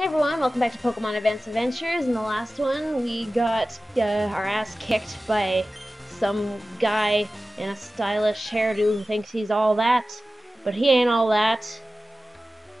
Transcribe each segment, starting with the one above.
Hey everyone, welcome back to Pokemon Advanced Adventures. In the last one, we got uh, our ass kicked by some guy in a stylish hairdo who thinks he's all that, but he ain't all that.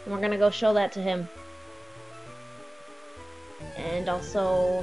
And we're gonna go show that to him. And also...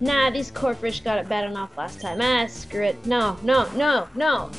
Nah, these Corphish got it bad enough last time. Ah, screw it. No, no, no, no!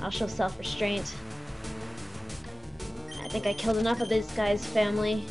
I'll show self-restraint. I think I killed enough of this guy's family.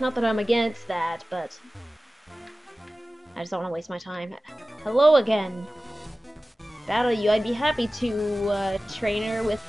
Not that I'm against that, but I just don't want to waste my time. Hello again. Battle you. I'd be happy to uh, train her with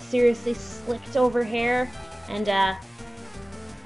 seriously slicked over hair and uh,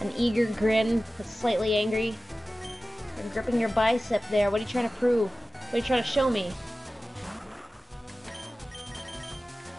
an eager grin that's slightly angry. You're gripping your bicep there. What are you trying to prove? What are you trying to show me?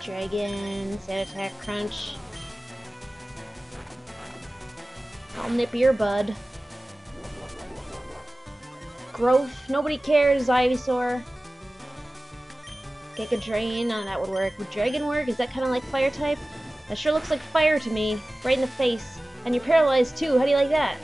Dragon, Sand Attack Crunch. I'll nip your bud. Growth, nobody cares, Ivysaur. Giga Drain, oh, that would work. Would Dragon work? Is that kind of like Fire type? That sure looks like fire to me. Right in the face. And you're paralyzed too, how do you like that?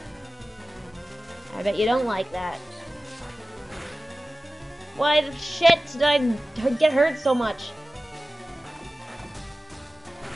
I bet you don't like that. Why the shit did I get hurt so much?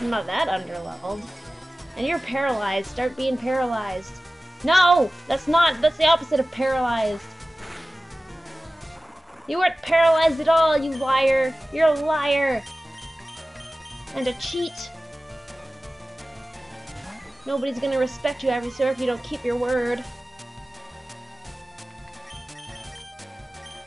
I'm not that underleveled. And you're paralyzed. Start being paralyzed. No! That's not. That's the opposite of paralyzed. You weren't paralyzed at all, you liar. You're a liar. And a cheat. Nobody's gonna respect you, Ivysaur, if you don't keep your word.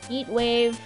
Heat wave.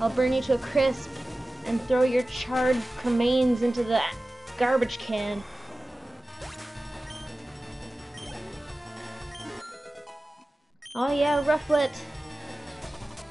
I'll burn you to a crisp and throw your charred cremains into the garbage can. Oh yeah, Rufflet.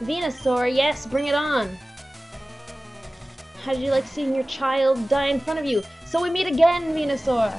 Venusaur, yes, bring it on. How did you like seeing your child die in front of you? So we meet again, Venusaur.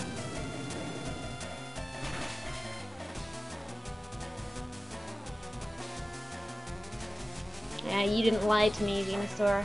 Yeah, you didn't lie to me, Venusaur.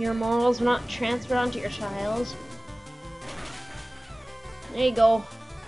Your morals were not transferred onto your child. There you go.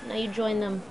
Now you join them.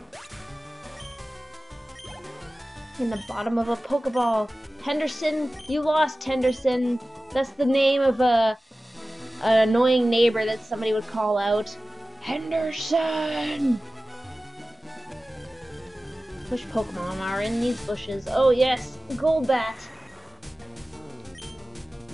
In the bottom of a Pokeball. Henderson, you lost Henderson. That's the name of a an annoying neighbor that somebody would call out. Henderson! Which Pokemon are in these bushes? Oh yes, Golbat.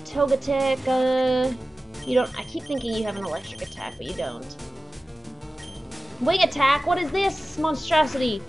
Togetic, uh, you don't, I keep thinking you have an electric attack, but you don't. Wing attack, what is this monstrosity?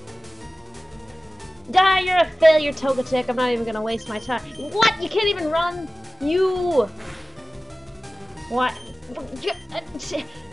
Die, you're a failure, Togetic, I'm not even gonna waste my time. What, you can't even run? You! What?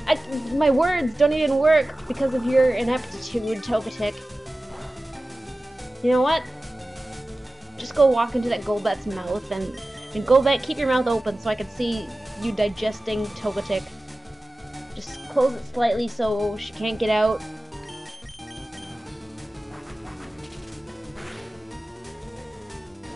I, my words don't even work because of your ineptitude, Togetic. You know what? Just go walk into that Golbat's mouth and and go back, keep your mouth open so I can see you digesting Togetic. Just close it slightly so she can't get out.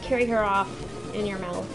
Carry her off in your mouth.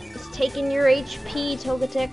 It's taking your HP, Togetic.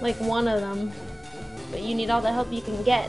Like one of them but you need all the help you can get.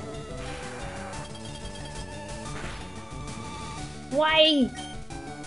Why?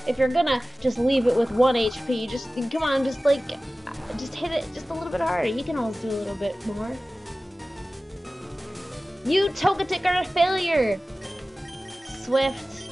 If you're gonna just leave it with 1 HP, just, come on, just like, just hit it just a little bit harder. You can always do a little bit more. You Togetic are a failure! Swift.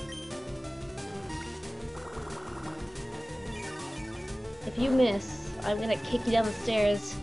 If you miss, I'm gonna kick you down the stairs.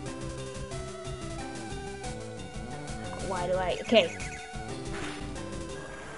Why do I... Okay.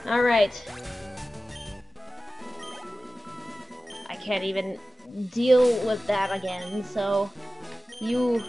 Alright. I can't even deal with that again, so... You...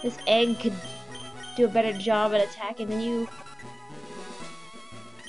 This egg could do a better job at attacking than you.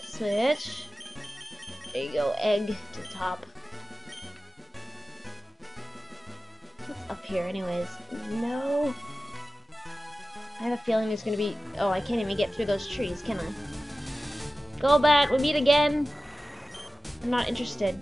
Switch. There you go, egg to the top. What's up here anyways? No! I have a feeling there's gonna be... Oh, I can't even get through those trees, can I? Golbat, we meet again! I'm not interested.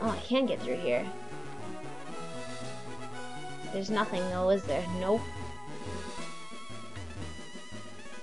Oh, I can get through here. There's nothing though, is there? Nope.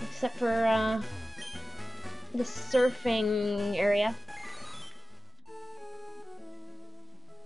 Except for, uh, the surfing area.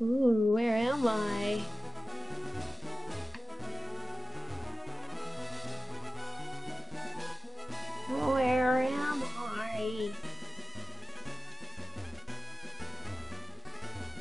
Ooh, where am I? Where am I?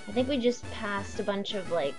I think we just passed a bunch of, like...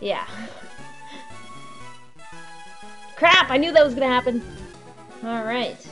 Yeah. Crap! I knew that was gonna happen! Alright.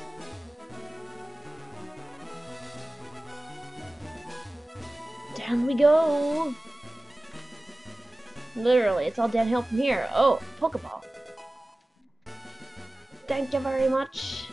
Down we go! Literally, it's all downhill from here. Oh, Pokeball. Thank you very much.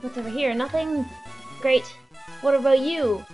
What's over here? Nothing? Great. What about you?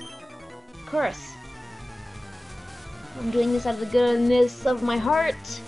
Of course. I'm doing this out of the goodness of my heart.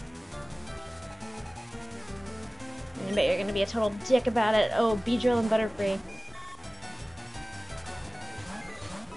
I bet you're gonna be a total dick about it. Oh, Beedrill and Butterfree.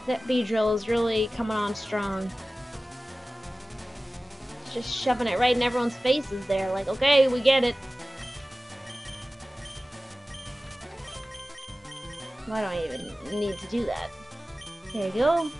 That Beedrill is really coming on strong. Just shoving it right in everyone's faces there. Like, okay, we get it. Why do I even need to do that? There you go.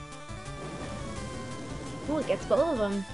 Oh, it gets both of them.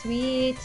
Sweet.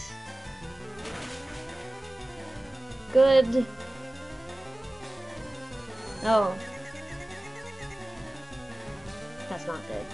Good. Oh. That's not good.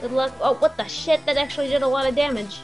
Good luck. Oh, what the shit? That actually did a lot of damage.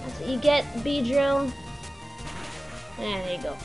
That's what you get, Beedrill. And there you go.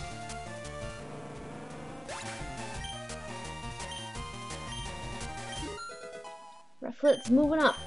Rufflet's moving up.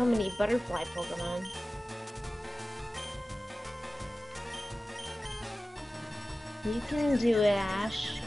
So many butterfly Pokemon. You can do it, Ash.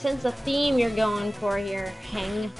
Sense a theme you're going for here, Hang.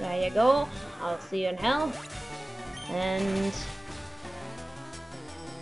There you go. I'll see you in hell. And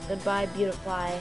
goodbye, Beautifly.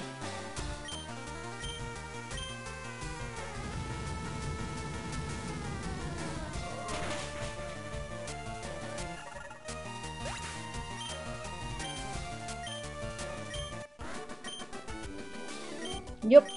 Yup.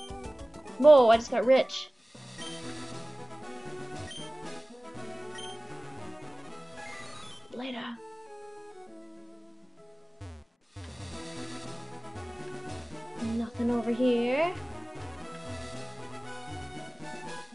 Whoa, I just got rich.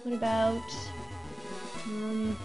What about... Um...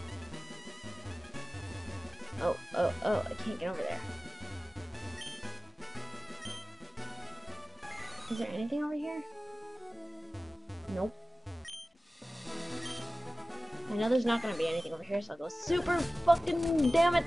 Oh, oh, oh, I can't get over there. Is there anything over here? Nope. I know there's not gonna be anything over here, so I'll go super fucking damn it!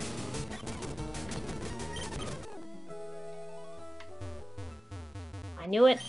I knew it.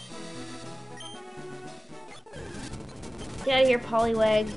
Get out of here, Poliwag.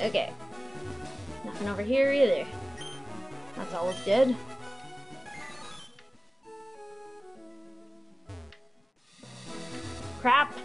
Okay. Nothing over here either. That's all always good. Crap.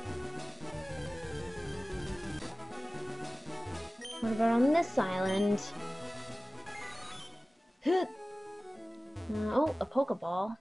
What about on this island? Uh, oh, a Pokeball.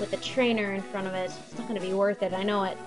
With a trainer in front of it. It's not gonna be worth it, I know it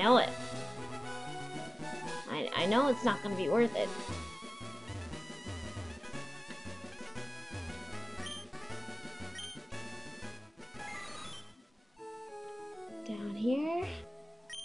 know it. I, I know it's not gonna be worth it. Down here.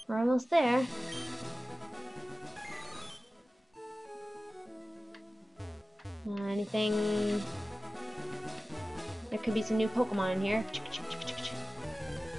We're almost there. Uh, anything... There could be some new Pokemon in here.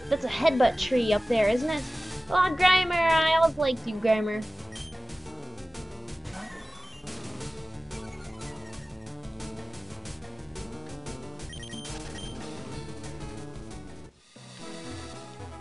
That's a headbutt tree up there, isn't it? Oh, Grimer! I always liked you, Grimer.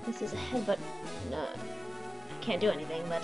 This is a headbutt. No, I can't do anything, but...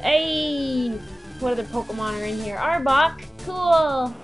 Hey! What other Pokemon are in here? Arbok! Cool!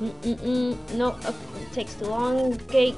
Mm -mm -mm. No, okay. it takes too long. Okay.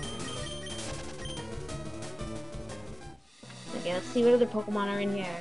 Okay, let's see what other Pokemon are in here.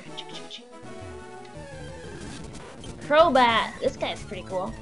Crobat! This guy's pretty cool.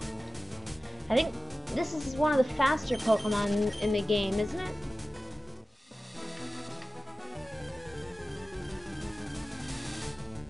I think this is one of the faster Pokemon in the game, isn't it?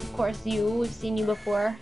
Of course, you. We've seen you before.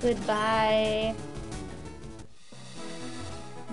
Goodbye.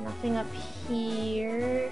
Nothing up here.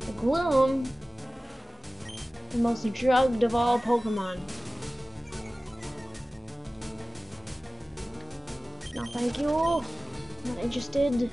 The Gloom. The most drugged of all Pokemon. No thank you. Not interested.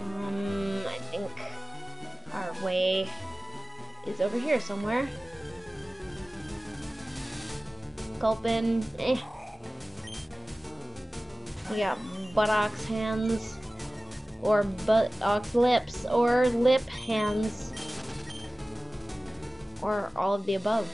Um, I think our way is over here somewhere. Gulpin, eh. We got buttocks hands, or buttocks lips, or lip hands, or all of the above.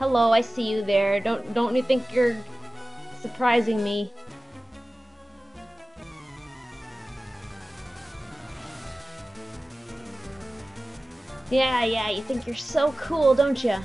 Hello, I see you there. Don't don't you think you're surprising me? Yeah, yeah, you think you're so cool, don't you?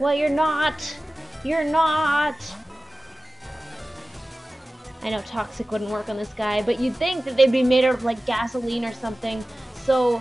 Well, you're not. You're not. I know toxic wouldn't work on this guy, but you'd think that they'd be made out of like gasoline or something, so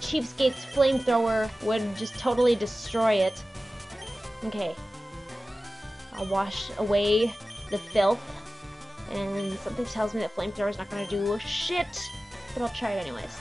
Cheapskate's flamethrower would just totally destroy it. Okay. I'll wash away the filth, and something tells me that flamethrower's not gonna do shit, but I'll try it anyways.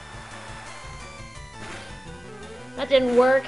That didn't work.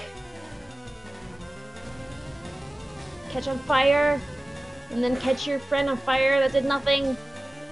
Catch on fire, and then catch your friend on fire. That did nothing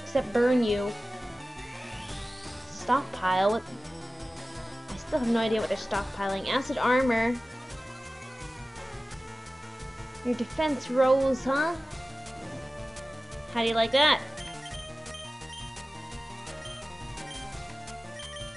except burn you. Stockpile? I still have no idea what they're stockpiling. Acid armor. Your defense rose, huh? How do you like that?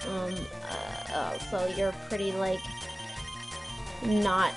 Um, uh, oh, so you're pretty, like, not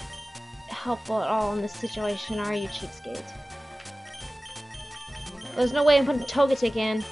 helpful at all in this situation, are you, cheapskate? There's no way I'm putting Togetic in.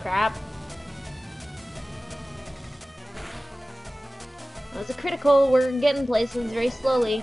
Crap. That was a critical. We're getting places very slowly.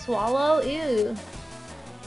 Swallow? Ew.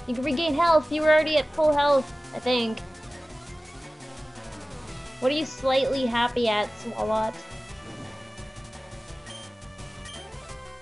You can regain health. You were already at full health, I think. What are you slightly happy at, Swalot?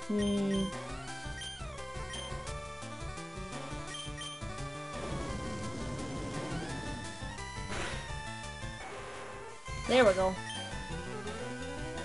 Hmm. There we go.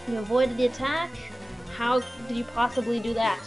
You avoided the attack? How did you possibly do that?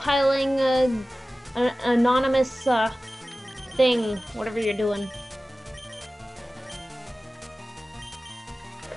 Stockpiling uh, an anonymous uh, thing, whatever you're doing.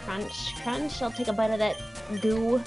Crunch, crunch. I'll take a bite of that goo.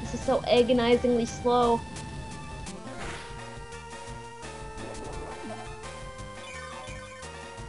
This is so agonizingly slow.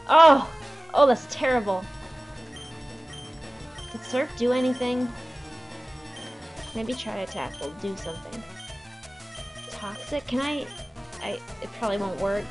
Oh! Oh, that's terrible. Surf do anything? Maybe try attack will do something. Toxic? Can I... I... It probably won't work.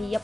Yep.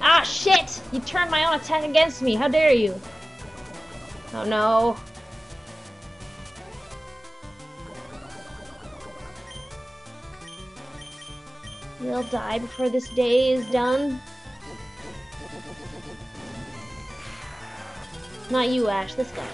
Ah, shit! You turned my own attack against me. How dare you? Oh, no. You'll die before this day is done. Not you, Ash. This guy.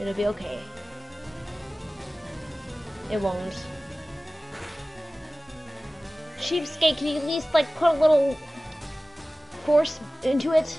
It'll be okay. It won't. Cheapskate, can you at least, like, put a little force into it?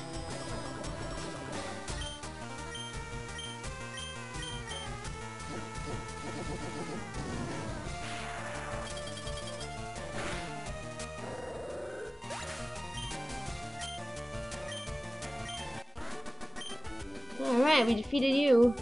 Alright, we defeated you.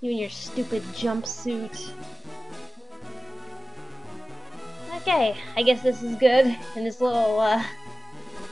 You and your stupid jumpsuit. Okay, I guess this is good. And this little, uh...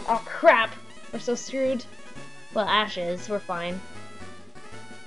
Oh crap! We're so screwed. Well, ashes, we're fine.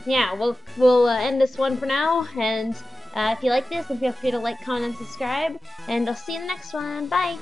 Yeah, we'll, we'll uh, end this one for now, and uh, if you like this, then feel free to like, comment, and subscribe, and I'll see you in the next one. Bye!